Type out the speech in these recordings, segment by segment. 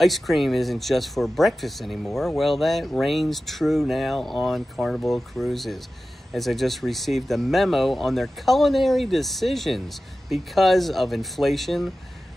ice cream isn't just for breakfast anymore. Well, that reigns true now on Carnival Cruises, as I just received a memo on their culinary decisions because of inflation,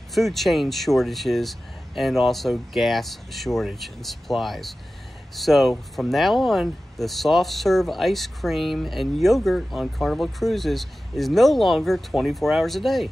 food chain shortages, and also gas shortage and supplies. So from now on, the soft serve ice cream and yogurt on Carnival Cruises is no longer 24 hours a day.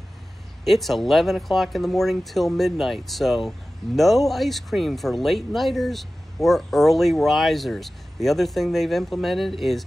It's 11 o'clock in the morning till midnight. So no ice cream for late nighters or early risers. The other thing they've implemented is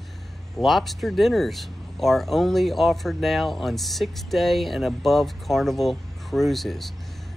lobster dinners are only offered now on six day and above Carnival cruises.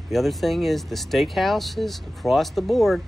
The other thing is the steakhouses across the board,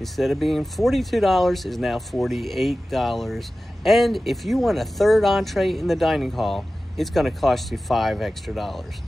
instead of being $42, is now $48. And if you want a third entree in the dining hall, it's going to cost you five extra dollars.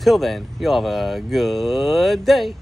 Till then, you all have a good day.